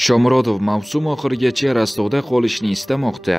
shomurodov mavsum oxirigacha rostovda qolishni istamoqda.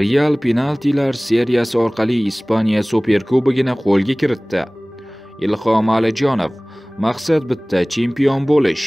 Real penaltilar seriyasi orqali ispaniya superkubogini qo'lga kiritdi. Ilhom alijonov maqsad bitta chempion bo'lish.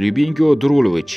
Lyubinko drulovich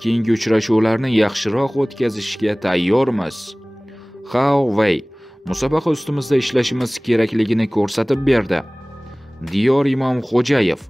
keyingi uchrashuvlarni yaxshiroq o'tkazishga tayyormiz. Hao Wei: musobaqa ustimizda ishlashimiz kerakligini ko'rsatib berdi. Diyor imomxo'jayev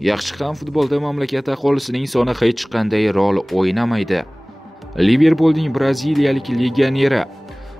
yaxshi ham futbolda mamlakat aholisining soni hech qanday rol o'ynamaydi. Liverpulning braziliyalik legioneri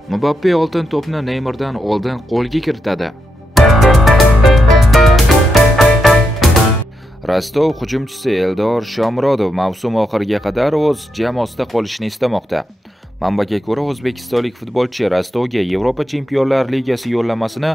mbappe oltin to'pni neymardan oldin qo'lga kiritadi. Rostov hujumchisi eldor shomurodov mavsum oxiriga qadar o'z jamoasida qolishni istamoqda. Manbaga ko'ra o'zbekistonlik futbolchi rostovga yevropa chempionlar ligasi yo'llanmasini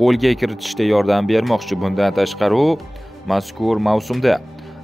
qo'lga kiritishda yordam bermoqchi. Bundan tashqari u mazkur mavsumda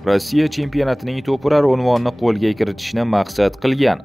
rossiya chempionatining to'pirar unvonini qo'lga kiritishni maqsad qilgan.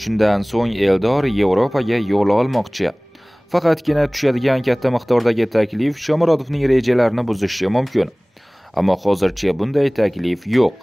Shundan so'ng eldor yevropaga yo'l olmoqchi. Faqatgina tushadigan katta miqdordagi taklif shomurodovning rejalarini buzishi mumkin. Ammo hozircha bunday taklif yo'q.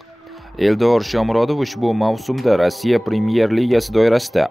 Eldor shomurodov ushbu mavsumda rossiya premyer ligasi doirasida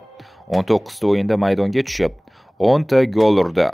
19 ta o'yinda maydonga tushib 10 ta gol urdi.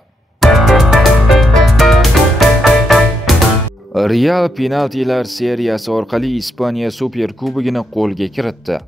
Real penaltilar seriyasi orqali ispaniya super kubogini qo'lga kiritdi.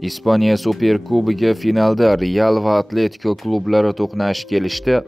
Ispaniya super kubogi finalda real va atletiko klublari to'qnash kelishdi.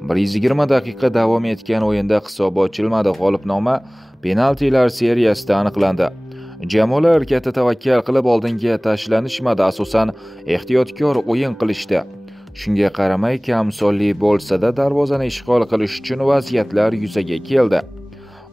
120 daqiqa davom etgan o'yinda hisob ochilmadi. G'olibnoma penaltilar seriyasida aniqlandi. Jamoalar katta tavakkal qilib oldinga tashlanishmadi. Asosan ehtiyotkor o'yin qilishdi. Shunga qaramay kam sonli bo'lsa-da darvozani ishg'ol qilish uchun vaziyatlar yuzaga keldi.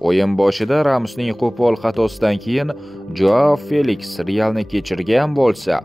O'yin boshida ramsning qo'pol xatosidan keyin joao feliks realni kechirgan bo'lsa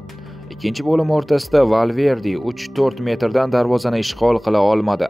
ikkinchi bo'lim o'rtasida valverdi 3-4 metrdan darvozani ishg'ol qila olmadi.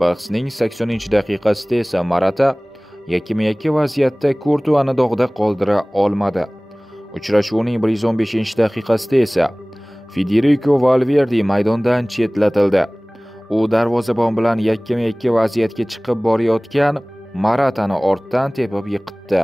Bahsning 80 daqiqasida esa marata yakkama yakka vaziyatda kurtuani dog'da qoldira olmadi. Uchrashuvning 115 daqiqasida esa federico valverdi maydondan chetlatildi. U darvozabon bilan yakkama yakka vaziyatga chiqib borayotgan maratani ortdan tepib yiqitdi.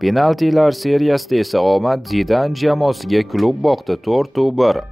Penaltilar seriyasida esa omad zidan jamoasiga klub boqdi 4-1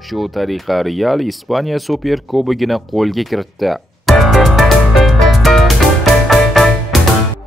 shu tariqa real ispaniya Super Kubogini qo'lga kiritdi.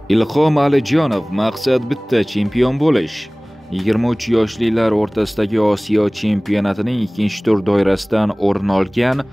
Ilhom alijonov maqsad bitta chempion bo'lish. 23 yoshlilar o'rtasidagi osiyo chempionatining ikkinchi tur doirasidan o'rin olgan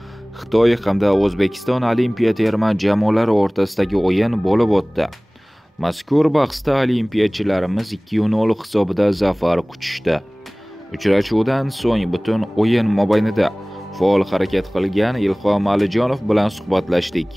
xitoy hamda o'zbekiston olimpiya terma jamoalari o'rtasidagi o'yin bo'lib o'tdi. Mazkur bahsda olimpiyachilarimiz 2-0 hisobida zafar quchishdi. Uchrashuvdan so'ng butun o'yin mobaynida faol harakat qilgan ilhom alijonov bilan suhbatlashdik.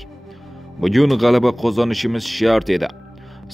Bugun g'alaba qozonishimiz shart edi.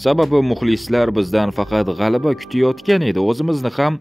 Sababi muxlislar bizdan faqat g'alaba kutayotgan edi o'zimizni ham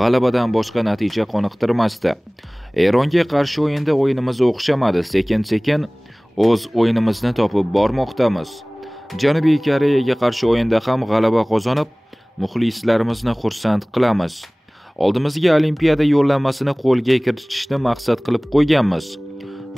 g'alabadan boshqa natija qoniqtirmasdi. Eronga qarshi o'yinda o'yinimiz o'xshamadi sekin sekin o'z o'yinimizni topib bormoqdamiz. Janubiy koreyaga qarshi o'yinda ham g'alaba qozonib muxlislarimizni xursand qilamiz. Oldimizga olimpiada yo'llanmasini qo'lga kiritishni maqsad qilib qo'yganmiz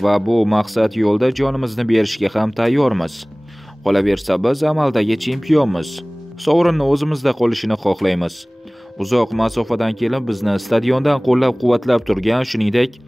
va bu maqsad yo'lda jonimizni berishga ham tayyormiz. Qolaversa biz amaldagi chempionmiz. Sovrinni o'zimizda qolishini xohlaymiz. Uzoq masofadan kelib bizni stadiondan qo'llab quvvatlab turgan shuningdek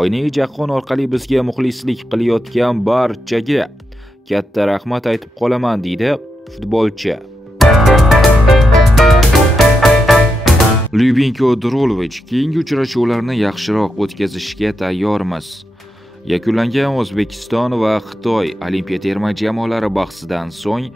oynayi jahon orqali bizga muxlislik qilayotgan barchaga katta rahmat aytib qolaman deydi futbolchi. Lyubinko drulovich keyingi uchrashuvlarni yaxshiroq o'tkazishga tayyormiz. Yakunlangan o'zbekiston va xitoy olimpiya terma jamoalari bahsidan so'ng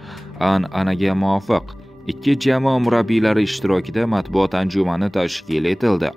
an'anaga muvofiq. Ikki jamoa murabbiylari ishtirokida matbuot anjumani tashkil etildi.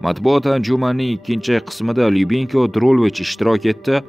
Matbuot anjumanining ikkinchi qismida lyubinko drulovich ishtirok etdi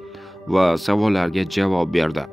va savollarga javob berdi.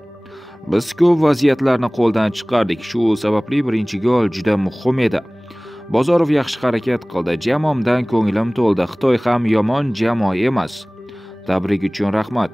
Biz ko'p vaziyatlarni qo'ldan chiqardik shu sababli birinchi gol juda muhim edi. Bozorov yaxshi harakat qildi jamoamdan ko'nglim to'ldi xitoy ham yomon jamoa emas. Tabrik uchun rahmat.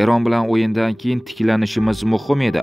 Eron bilan o'yindan keyin tiklanishimiz muhim edi.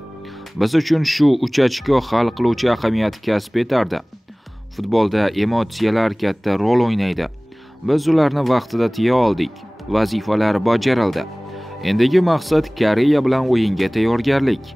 Biz uchun shu uch ochko hal qiluvchi ahamiyat kasb etardi. Futbolda emotsiyalar katta rol o'ynaydi. Biz ularni vaqtida tiya oldik. Vazifalar bajarildi. Endigi maqsad koreya bilan o'yinga tayyorgarlik.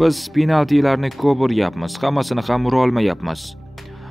Biz penaltilarni ko'p uryapmiz hammasini ham urolmayapmiz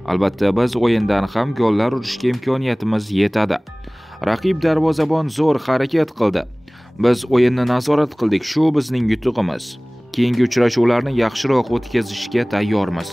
albatta biz o'yindan ham gollar urishga imkoniyatimiz yetadi. Raqib darvozabon zo'r harakat qildi. Biz o'yinni nazorat qildik shu bizning yutug'imiz keyingi uchrashuvlarni yaxshiroq o'tkazishga tayyormiz.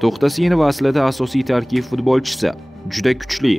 To'xtasinov aslida asosiy tarkib futbolchisi juda kuchli.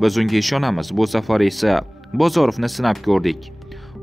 Biz unga ishonamiz bu safar esa bozorovni sinab ko'rdik.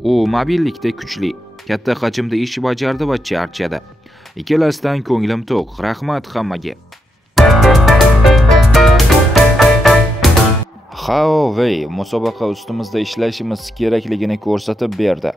U mobillikda kuchli katta hajmda ish bajardi va charchadi. Ikkalasidan ko'nglim to'q rahmat hammaga. Huawei musobaqa ustimizda ishlashimiz kerakligini ko'rsatib berdi.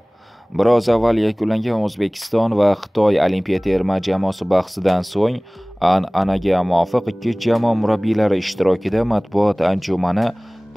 Biroz avval yakunlangan o'zbekiston va xitoy olimpiya terma jamoasi bahsidan so'ng an'anaga muvofiq ikki jamoa murabbiylari ishtirokida matbuot anjumani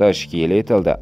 tashkil etildi.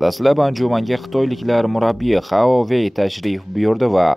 Dastlab anjumanga xitoyliklar murabbiyi hao Wei tashrif buyurdi va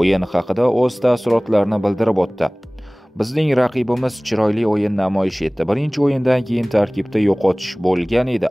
o'yin haqida o'z taassurotlarini bildirib o'tdi. Bizning raqibimiz chiroyli o'yin namoyish etdi. Birinchi o'yindan keyin tarkibda yo'qotish bo'lgan edi.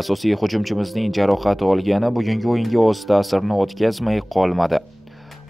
Asosiy hujumchimizning jarohat olgani bugungi o'yinga o'z ta'sirini o'tkazmay qolmadi.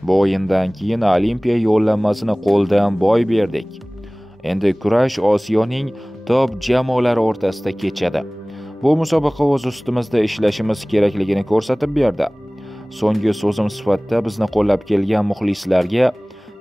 Bu o'yindan keyin olimpiya yo'llanmasini qo'ldan boy berdik. Endi kurash osiyoning top jamoalari o'rtasida kechadi. Bu musobaqa o'z ustimizda ishlashimiz kerakligini ko'rsatib berdi. So'nggi so'zim sifatida bizni qo'llab kelgan muxlislarga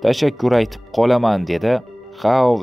tashakkur aytib qolaman dedi hao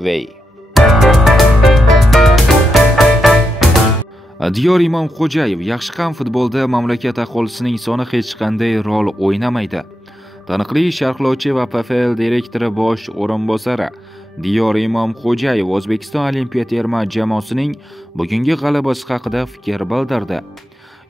diyor imomxo'jayev yaxshi ham futbolda mamlakat aholisining soni hech qanday rol o'ynamaydi. Taniqli sharhlovchi va pfl direktori bosh o'rinbosari diyor imomxo'jayev o'zbekiston olimpiya terma jamoasining bugungi g'alabasi haqida fikr bildirdi.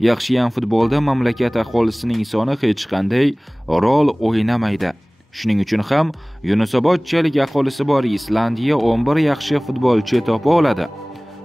Yaxshiyam futbolda mamlakat aholisining soni hech qanday rol o'ynamaydi. Shuning uchun ham yunusobodchalik aholisi bor islandiya 11 yaxshi futbolchi topa oladi.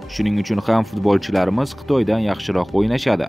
Shuning uchun ham futbolchilarimiz xitoydan yaxshiroq o'ynashadi.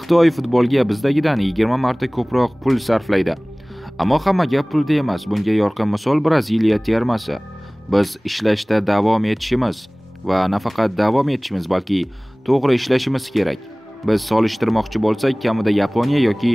Xitoy futbolga bizdagidan 20 marta ko'proq pul sarflaydi. Ammo hamma gap pulda emas bunga yorqin misol braziliya termasi. Biz ishlashda davom etishimiz va nafaqat davom etishimiz balki to'g'ri ishlashimiz kerak. Biz solishtirmoqchi bo'lsak kamida yaponiya yoki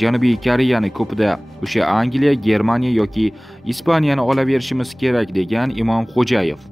janubiy koreyani ko'pida o'sha angliya germaniya yoki ispaniyani olaverishimiz kerak degan imom xo'jayev.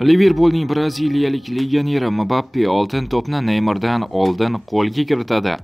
Liverpulning braziliyalik legioneri mbappe oltin to'pni neymardan oldin qo'lga kiritadi.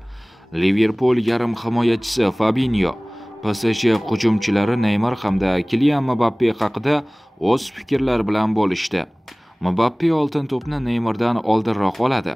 Liverpul yarim himoyachisi fabinyo psj hujumchilari neymar hamda kilian mbappe haqida o'z fikrlar bilan bo'lishdi. Mbappe oltin to'pni neymardan oldinroq oladi.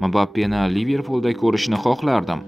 Mbappeni liverpulda ko'rishni xohlardim.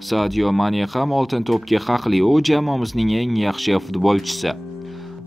Sadio mane ham oltin to'pga haqli u jamoamizning eng yaxshi futbolchisi.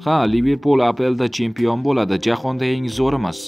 Ha liverpul aplda chempion bo'ladi jahonda eng zo'rimiz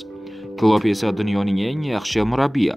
klopp esa dunyoning eng yaxshi murabbiyi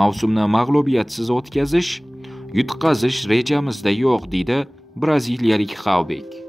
mavsumni mag'lubiyatsiz o'tkazish yutqazish rejamizda yo'q deydi braziliyalik Xavbek.